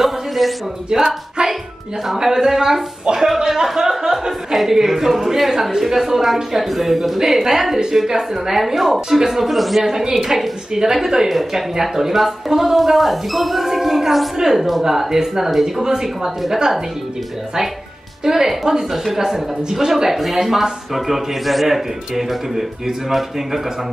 どうもしゅんです。こんにちは。はい。皆さんおはようございます。おはようございます。はい、ということで今日も南さんの就活相談企画ということで悩んでる就活生の悩みを就活のプロの南さんに解決していただくという企画になっております。この動画は自己分析に関する動画です。なので自己分析困ってる方はぜひ見てくださいということで本日の就活生の方自己紹介お願いします。東京経済大学経営学部流通マーケティング学科3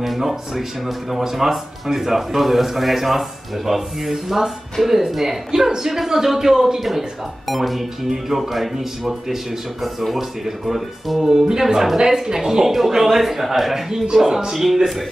年の鈴木俊之介と申します。本日はどうぞよろしくお願いします。お願いします。お願いします。ということでですね今の就活の状況を聞いてもいいですか？主に金融業界に絞って就職活動をしているところです。おお南さんが大好きな金融業界僕の大好きなはい。銀しか行さん。も地銀ですね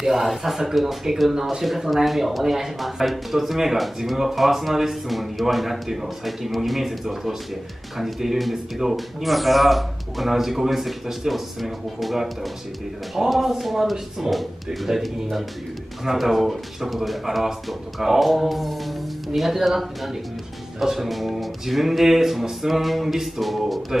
では早速のすけくんの就活の悩みをお願いします。はい、一つ目が自分はパーソナル質問に弱いなっていうのを最近模擬面接を通して感じているんですけど今から行う自己分析としておすすめの方法があったら教えていただきパまーソナル質問って具体的になんていう？すあなたを一言で表すととあかー。苦手だなってなんで分析した確かあの自分でその質問リストを解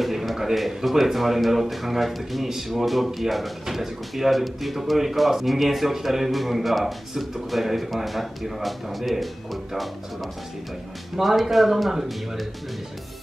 いていく中でどこで詰まるんだろうって考えた時に志望動機や学歴や自己 PR っていうところよりかは人間性を聞かれる部分がスッと答えが出てこないなっていうのがあったのでこういった相談をさせていただきました。周りからどんな風に言われるんでしたっ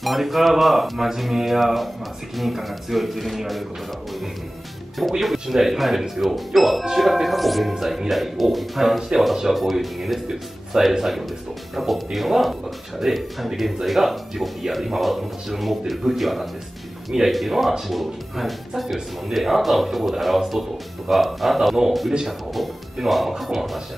け周りからは真面目や、まあ、責任感が強いというふうに言われることが多いです、僕よく信頼で言ってるんですけど、要は就活って過去現在未来を一貫して私はこういう人間ですって伝える作業ですと。過去っていうのが学者で,、はい。で現在が自己 PR 今私の持ってる武器は何ですっていう。未来っていうのは志望動機。はい。さっきの質問で、あなたを一言で表すこととか、あなたの嬉しかったことっていうのはまあ過去の話じゃ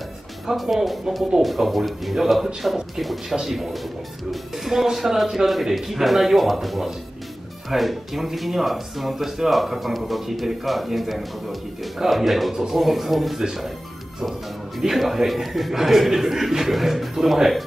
ないですか。過去のことを深掘るっていう意味では、学知化と結構近しいものだと思うんですけど、質問の仕方が違うだけで、聞いてる内容は全く同じっていう。はい、基本的には質問としては過去のことを聞いてるか現在のことを聞いてるか。が未来のこと、そうそのその3つでしかないっていう。そうあの理解が早いね。理解が早い。とても早い。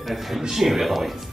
シーンより頭いいです。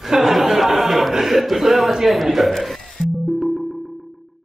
それは間違いない理解が早い。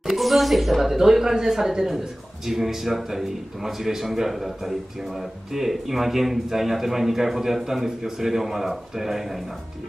自己分析とかってどういう感じでされてるんですか？自分史だったりモチベーショングラフだったりっていうのをやって今現在に当たり前に2回ほどやったんですけどそれでもまだ答えられないなっていう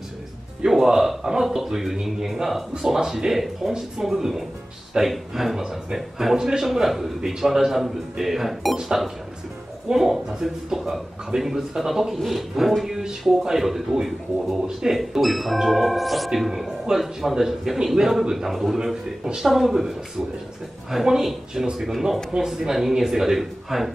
印象です、要はあなたという人間が嘘なしで本質の部分を聞きたいっていう話なんですね、はいでモチベーショングラフで一番大事な部分って、はい落ちた時なんですよここの挫折とか壁にぶつかった時にどういう思考回路でどういう行動をしてどういう感情を持つかっていう部分ここが一番大事なんです。逆に上の部分ってあんまどうでもよくてこの下の部分がすごい大事なんですね、はい。ここに俊之介君の本質的な人間性が出るはい。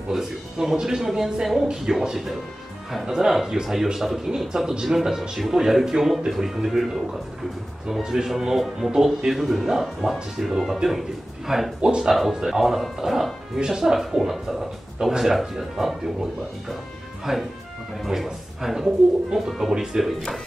のですよ。そのモチベーションの源泉を企業は知りたいわけですはい。だから企業採用したときにちゃんと自分たちの仕事をやる気を持って取り組んでくれるかどうかっていう部分そのモチベーションの元っていう部分がマッチしてるかどうかっていうのを見てるっていう、はい。落ちたら落ちたら合わなかったから入社したら不幸になったら落ちてラッキーだったなって思えばいいかなってはい。わかり思います、はい。ここをもっと深掘りすればいいんじゃない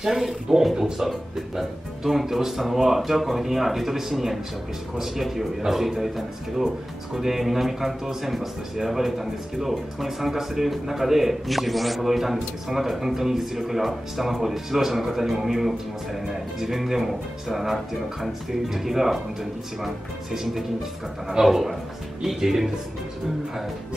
ちなみにドーンって落ちたのって何？ドーンって落ちたのは中学校の時にはリトルシニアに所属して硬式野球をやらせていただいたんですけどそこで南関東選抜として選ばれたんですけどそこに参加する中で25名ほどいたんですけどその中で本当に実力が下の方で指導者の方にも見向きもされない自分でも下だなっていうのを感じている時が本当に一番精神的にきつかったなっています。いい経験ですねそれ、うんはい。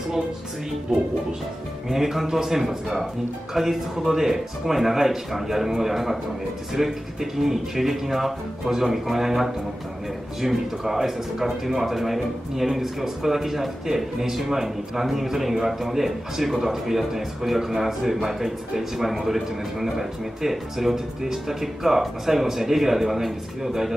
その次どう行動したんですか？南関東選抜が2ヶ月ほどでそこまで長い期間やるものではなかったので実力的に急激な向上を見込めないなと思ったので準備とか挨拶とかっていうのは当たり前にやるんですけどそこだけじゃなくて練習前にランニングトレーニングがあったので走ることが得意だったのでそこでは必ず毎回絶対一番に戻るっていうのを自分の中で決めてそれを徹底した結果、まあ最後の試合レギュラーではないんですけど代打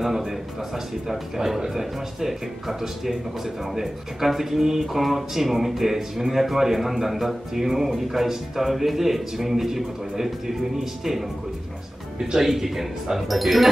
なので出させていただく機会をいただきまして結果として残せたので客観的にこのチームを見て自分の役割は何なんだっていうのを理解した上で自分にできることをやるっていうふうにして乗り越えてきました。めっちゃいい経験です。あのだけ。すごい。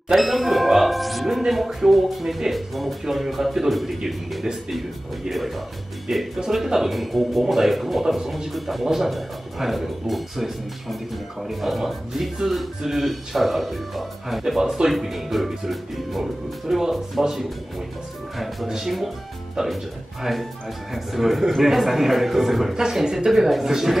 大事な部分は自分で目標を決めてその目標に向かって努力できる人間ですっていうのを言えればいいかなと思っていてでそれって多分高校も大学も多分その軸って同じなんじゃないかなと思うんだけど、どうそうですね。基本的には変わりまあのまあ自立する力があるというか、はい。やっぱストイックに努力するっていう能力それは素晴らしいと思いますけど、はい。自信持ったらいいんじゃない？はい。ありがとうござい。ますすごい皆さんに言われるとすごい。確かに説得力あります説得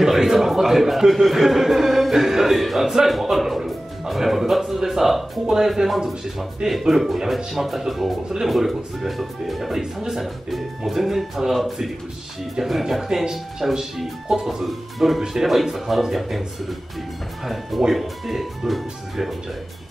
力あるいつも怒ってるからだってあの辛いの分かるから俺も。あのやっぱ部活でさ高校大学で満足してしまって努力をやめてしまった人とそれでも努力を続けた人ってやっぱり30歳になってもう全然差がついてくるし逆に逆転しちゃうしコツコツ努力してればいつか必ず逆転するっていうはい。思いを持って努力し続ければいいんじゃない？ですか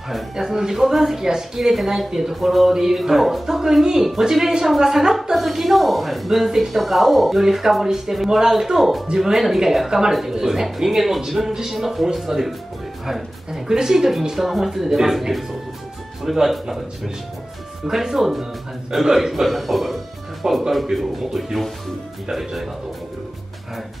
ははい。じゃあその自己分析がしきれてないっていうところで言うと、は特にモチベーションが下がった時のはい。分析とかをより深掘りしてもらうと自分への理解が深まるっていうことですすね。ね人間の自分自身の本質が出るってことではい。確かに苦しい時に人の本質で出ますね。出る出るそうそうそうそう。それがなんか自分自身の本質です。受かりそうな感じ。受かる受かる。100%受かる。100%受かるけどもっと広く見たらいいんじゃないかなと思うけどはい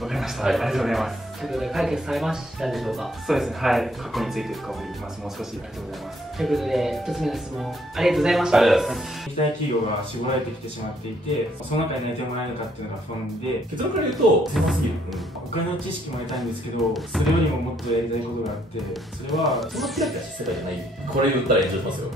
わかりました、はい。ありがとうございます。ということで解決されましたでしょうか？そうですねはい。過去について深掘りいきます。もう少しありがとうございます。ということで一つ目の質問ありがとうございました。ありがとうございます。行きたい企業が絞られてきてしまっていてその中に内定もらえるかっていうのが不安で結論から言うと狭すぎる、お金の知識も得たいんですけどそれよりももっとやりたいことがあってそれはそんなキラキラした世界じゃない。これ言ったら炎上しますよ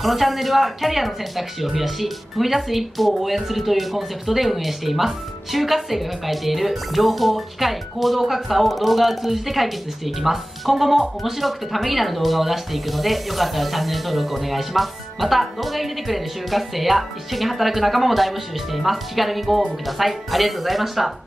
このチャンネルはキャリアの選択肢を増やし踏み出す一歩を応援するというコンセプトで運営しています。就活生が抱えている情報機会行動格差を動画を通じて解決していきます。今後も面白くてためになる動画を出していくのでよかったらチャンネル登録お願いします。また動画に出てくれる就活生や一緒に働く仲間も大募集しています。気軽にご応募ください。ありがとうございました。